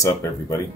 what's up, everybody?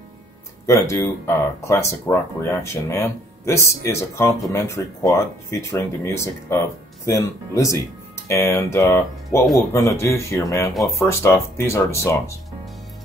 Gonna do a classic rock reaction, man. This is a complimentary quad featuring the music of Thin Lizzy. And uh, what we're gonna do here, man, well, first off, these are the songs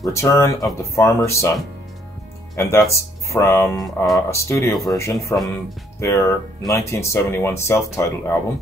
Return of the Farmer's Son, and that's from uh, a studio version from their 1971 self titled album.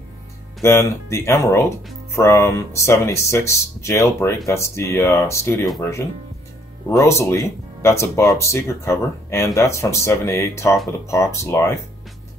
Then The Emerald from 76 Jailbreak, that's the uh, studio version. Rosalie, that's a Bob Seger cover, and that's from 78 Top of the Pops Live.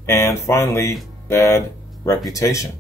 And finally, Bad Reputation.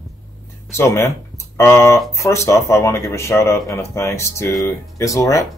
So, man, uh, first off, I want to give a shout out and a thanks to Izzlerat.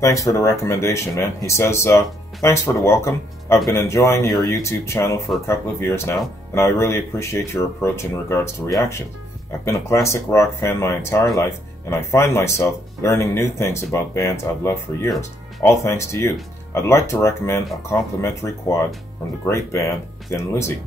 Thanks for the recommendation, man. He says, uh, Thanks for the welcome. I've been enjoying your YouTube channel for a couple of years now, and I really appreciate your approach in regards to reactions. I've been a classic rock fan my entire life, and I find myself learning new things about bands I've loved for years, all thanks to you. I'd like to recommend a complimentary quad from the great band Thin Lizzy.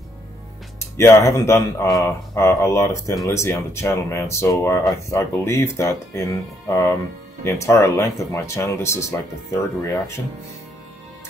Yeah, I haven't done uh, a lot of Thin Lizzy on the channel, man, so I, I, I believe that in um, the entire length of my channel, this is like the third reaction.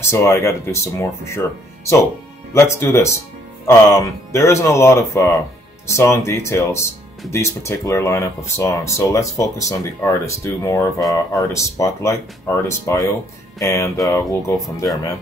So I got to do some more for sure. So let's do this. Um, there isn't a lot of uh, song details these particular lineup of songs. So let's focus on the artist, do more of a artist spotlight, artist bio, and uh, we'll go from there, man.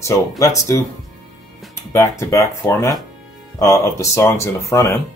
So let's do back-to-back -back format uh, of the songs in the front end,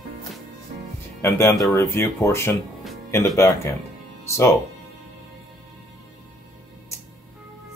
and then the review portion in the back end. So,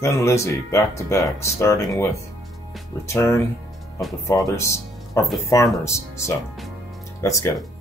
Thin Lizzy, back-to-back, starting with Return of the Father's of the Farmer's Son. Let's get it.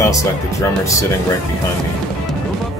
Sounds like the drummer sitting right behind me. My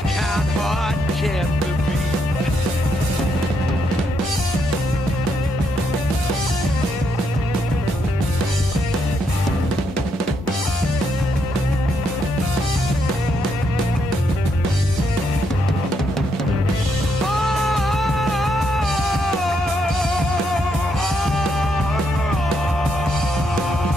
Kind heart can't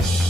Bye.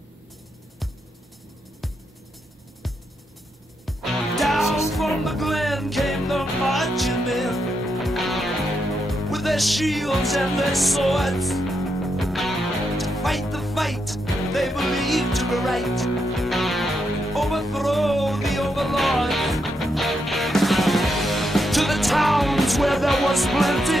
was plenty.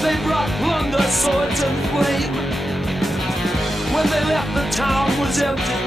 They brought plunder, swords, and flame. When they left, the town was empty,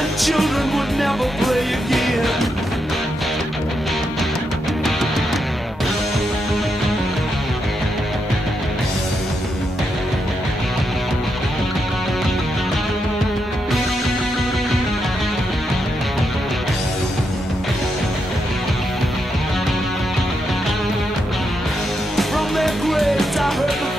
and children would never play again.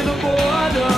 to the border.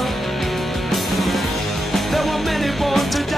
There were many born today.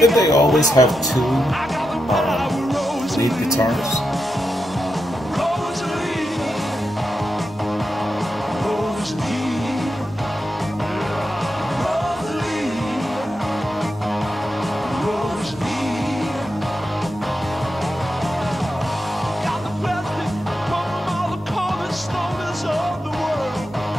Did they always have two uh, lead guitars?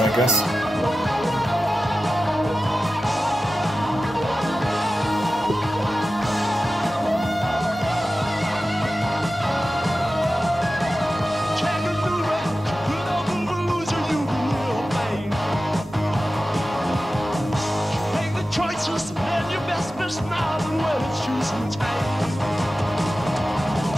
I guess.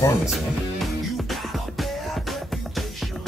Man. Bad reputation.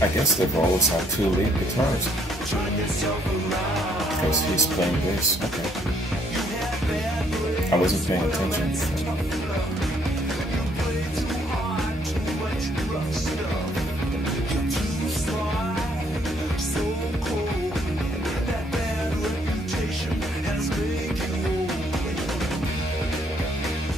I guess they've always had two lead guitars. Because he's playing bass. Okay. I wasn't paying attention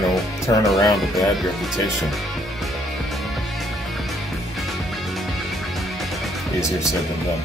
turn, turn around a bad reputation. Easier said than done.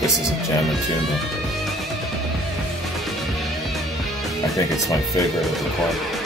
This is a jamming tune though. I think it's my favorite of the quad.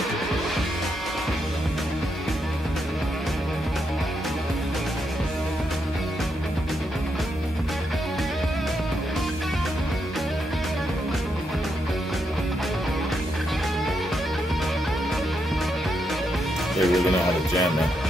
Really know how to jam, man.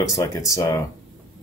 Looks like it's a,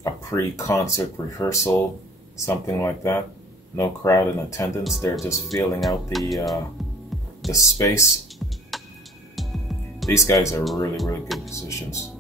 a pre-concert rehearsal, something like that. No crowd in attendance. They're just feeling out the uh, the space. These guys are really, really good musicians.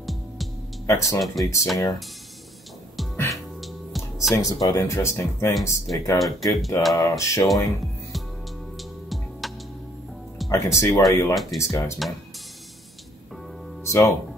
Excellent lead singer. Sings about interesting things. They got a good uh, showing I can see why you like these guys, man. So,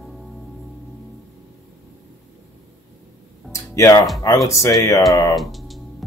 yeah, I would say uh,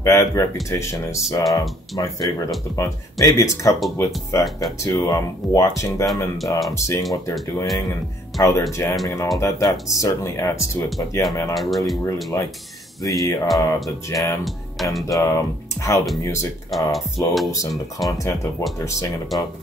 Bad Reputation is uh, my favorite of the bunch. Maybe it's coupled with the fact that too, I'm watching them and um, seeing what they're doing and how they're jamming and all that. That certainly adds to it. But yeah, man, I really, really like the uh, the jam and um, how the music uh, flows and the content of what they're singing about.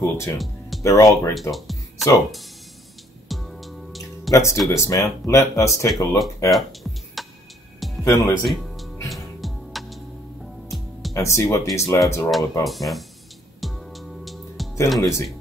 Cool tune. They're all great though. So let's do this, man. Let us take a look at Thin Lizzy and see what these lads are all about, man. Thin Lizzy.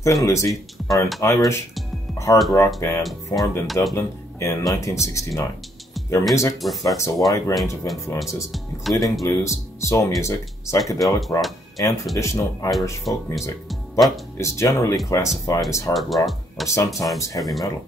Thin Lizzy are an Irish hard rock band formed in Dublin in 1969. Their music reflects a wide range of influences, including blues, soul music, psychedelic rock, and traditional Irish folk music, but is generally classified as hard rock or sometimes heavy metal.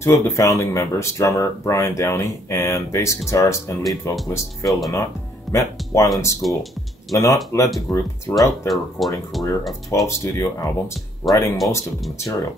Two of the founding members, drummer Brian Downey and bass guitarist and lead vocalist Phil Lynott, met while in school. Lynott led the group throughout their recording career of 12 studio albums, writing most of the material.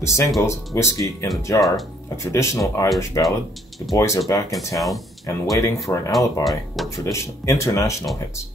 The singles, Whiskey in a Jar, a traditional Irish ballad, The Boys Are Back in Town, and Waiting for an Alibi were traditional international hits.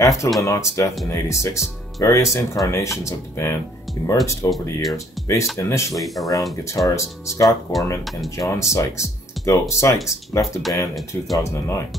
After Lynott's death in 86, various incarnations of the band emerged over the years, based initially around guitarists Scott Gorham and John Sykes, though Sykes left the band in 2009.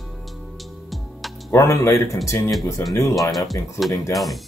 Gorham later continued with a new lineup including Downey.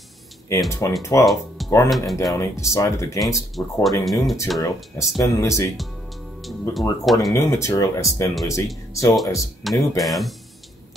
In 2012, Gorham and Downey decided against recording new material as Thin Lizzy recording new material as Thin Lizzy, so as new band,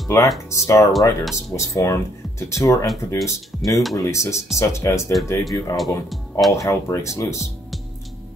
Black Star Riders was formed to tour and produce new releases such as their debut album All Hell Breaks Loose.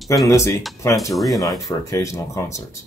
Thin Lizzy planned to reunite for occasional concerts.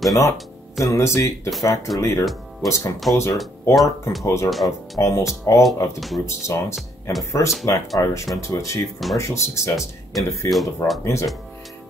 Lynott, Thin Lizzy de facto leader, was composer or composer of almost all of the group's songs and the first black Irishman to achieve commercial success in the field of rock music.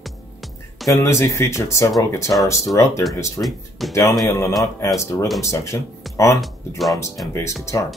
Thin Lizzy featured several guitarists throughout their history, with Downey and Lynott as the rhythm section on the drums and bass guitar.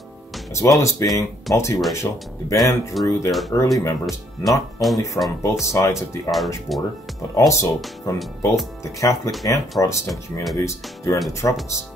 As well as being multiracial, the band drew their early members not only from both sides of the Irish border, but also from both the Catholic and Protestant communities during the Troubles.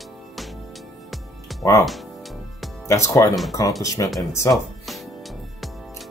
Wow, that's quite an accomplishment in itself.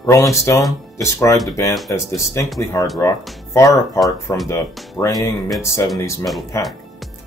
Rolling Stone described the band as distinctly hard rock, far apart from the braying mid 70s metal pack.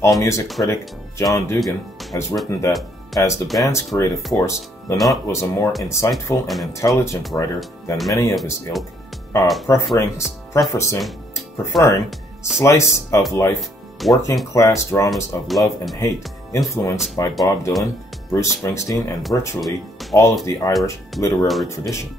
AllMusic critic John Dougan has written that as the band's creative force, Lynott was a more insightful and intelligent writer than many of his ilk, uh, preferring, preferring, preferring slice of life, working class dramas of love and hate, influenced by Bob Dylan, Bruce Springsteen, and virtually all of the Irish literary tradition.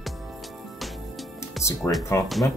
It's a great compliment.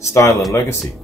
Style and legacy.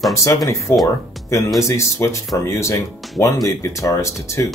From 74, Thin Lizzy switched from using one lead guitarist to two.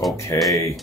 Okay.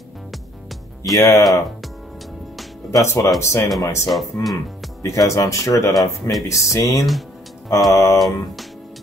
Yeah. That's what I was saying to myself. Hmm. Because I'm sure that I've maybe seen um,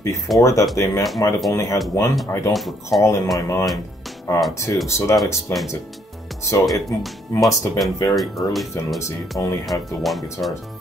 before that they might have only had one. I don't recall in my mind uh, two. So that explains it. So it must have been very early Thin Lizzy, only had the one guitarist.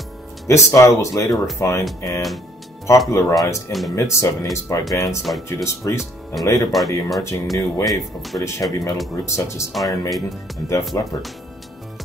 This style was later refined and popularized in the mid 70s by bands like Judas Priest and later by the emerging new wave of British heavy metal groups such as Iron Maiden and Def Leppard.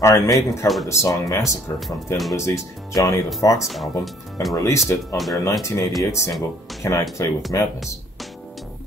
Iron Maiden covered the song Massacre from Thin Lizzy's Johnny the Fox album and released it on their 1988 single Can I Play with Madness.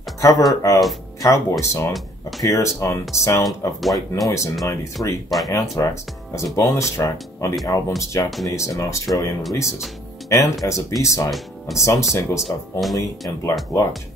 A cover of Cowboy Song appears on Sound of White Noise in 93 by Anthrax as a bonus track on the album's Japanese and Australian releases, and as a B-side on some singles of Only and Black Lodge.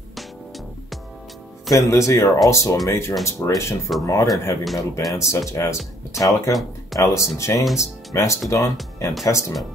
Thin Lizzy are also a major inspiration for modern heavy metal bands such as Metallica, Alice in Chains, Mastodon, and Testament.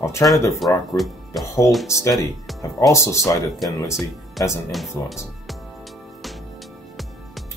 Alternative rock group The Hold Steady have also cited Thin Lizzy as an influence.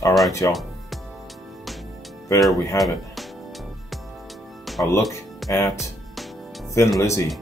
Alright, y'all. There we have it. A look at Thin Lizzy,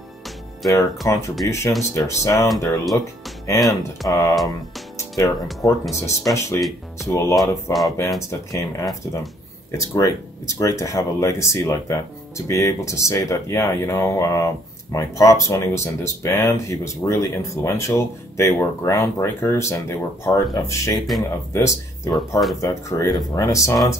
their contributions, their sound, their look, and um, their importance, especially to a lot of uh, bands that came after them. It's great. It's great to have a legacy like that. To be able to say that, yeah, you know, uh, my pops, when he was in this band, he was really influential. They were groundbreakers and they were part of shaping of this. They were part of that creative renaissance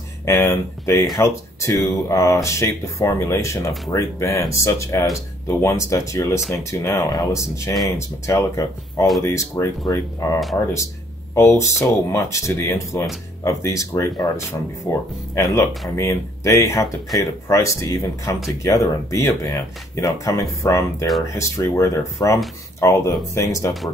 and they helped to uh, shape the formulation of great bands such as the ones that you're listening to now, Alice in Chains, Metallica, all of these great, great uh, artists owe so much to the influence of these great artists from before. And look, I mean, they had to pay the price to even come together and be a band. You know, coming from their history, where they're from, all the things that were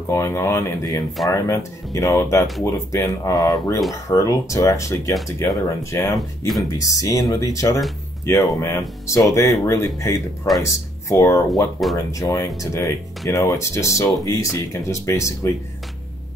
going on in the environment, you know, that would have been a real hurdle to actually get together and jam, even be seen with each other. Yo, man. So they really paid the price for what we're enjoying today. You know, it's just so easy. You can just basically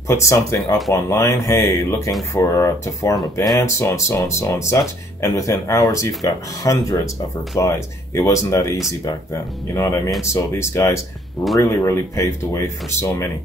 put something up online, hey, looking for uh, to form a band, so and so and so and such, and within hours you've got hundreds of replies. It wasn't that easy back then, you know what I mean? So these guys really, really paved the way for so many.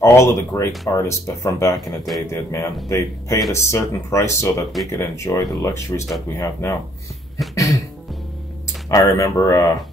All of the great artists from back in the day did, man. They paid a certain price so that we could enjoy the luxuries that we have now. I remember, uh,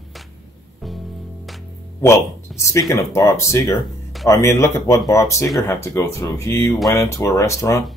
well, speaking of Bob Seger, I mean, look at what Bob Seger had to go through. He went into a restaurant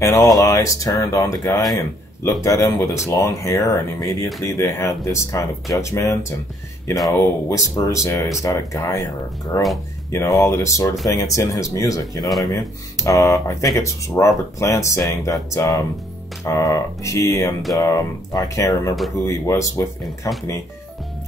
and all eyes turned on the guy and looked at him with his long hair and immediately they had this kind of judgment and, you know, whispers, is that a guy or a girl? You know, all of this sort of thing. It's in his music, you know what I mean? Uh, I think it's Robert Plant saying that um, uh, he and um, I can't remember who he was with in company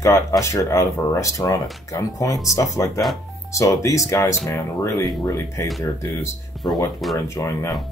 got ushered out of a restaurant at gunpoint, stuff like that. So these guys, man, really, really paid their dues for what we're enjoying now.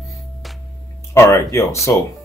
All right, yo, so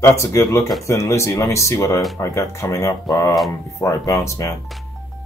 that's a good look at Thin Lizzy. Let me see what I, I got coming up um, before I bounce, man.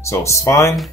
So Svine,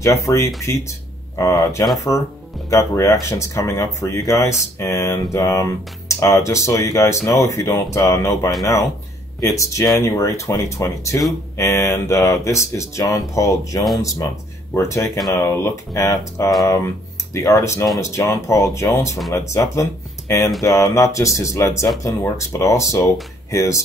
Jeffrey, Pete, uh, Jennifer, got reactions coming up for you guys. And um, uh, just so you guys know, if you don't uh, know by now, it's January 2022, and uh, this is John Paul Jones month we're taking a look at um, the artist known as John Paul Jones from Led Zeppelin, and uh, not just his Led Zeppelin works, but also his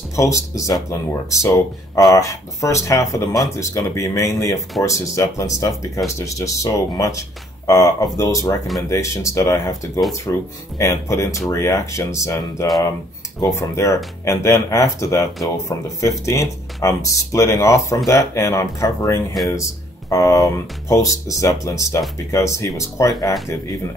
post Zeppelin works. So uh, the first half of the month is going to be mainly, of course, his Zeppelin stuff because there's just so much uh, of those recommendations that I have to go through and put into reactions and um, go from there. And then after that, though, from the 15th, I'm splitting off from that and I'm covering his um, post Zeppelin stuff because he was quite active even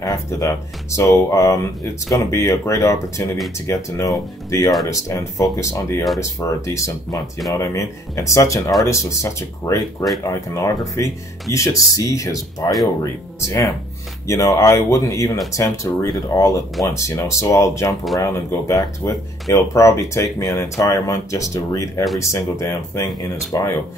after that. So um, it's going to be a great opportunity to get to know the artist and focus on the artist for a decent month. You know what I mean? And such an artist with such a great, great iconography, you should see his bio read. Damn you know, I wouldn't even attempt to read it all at once, you know, so I'll jump around and go back to it. It'll probably take me an entire month just to read every single damn thing in his bio.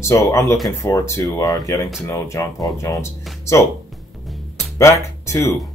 So I'm looking forward to uh, getting to know John Paul Jones. So, back to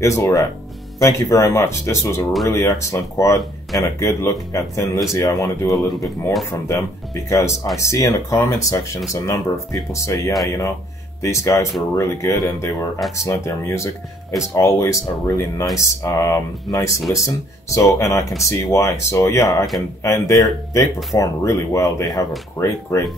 Izzle Thank you very much. This was a really excellent quad and a good look at Thin Lizzy. I want to do a little bit more from them because I see in the comment sections a number of people say, yeah, you know, these guys were really good and they were excellent. Their music is always a really nice, um, nice listen. So, and I can see why. So yeah, I can, and they they perform really well. They have a great, great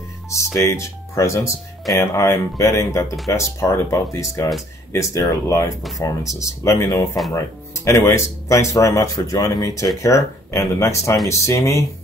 stage presence. And I'm betting that the best part about these guys is their live performances. Let me know if I'm right. Anyways, thanks very much for joining me. Take care. And the next time you see me,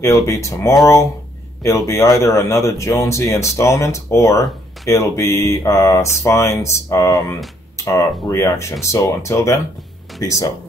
it'll be tomorrow. It'll be either another Jonesy installment or it'll be uh, Svine's um, uh, reaction. So until then, peace out.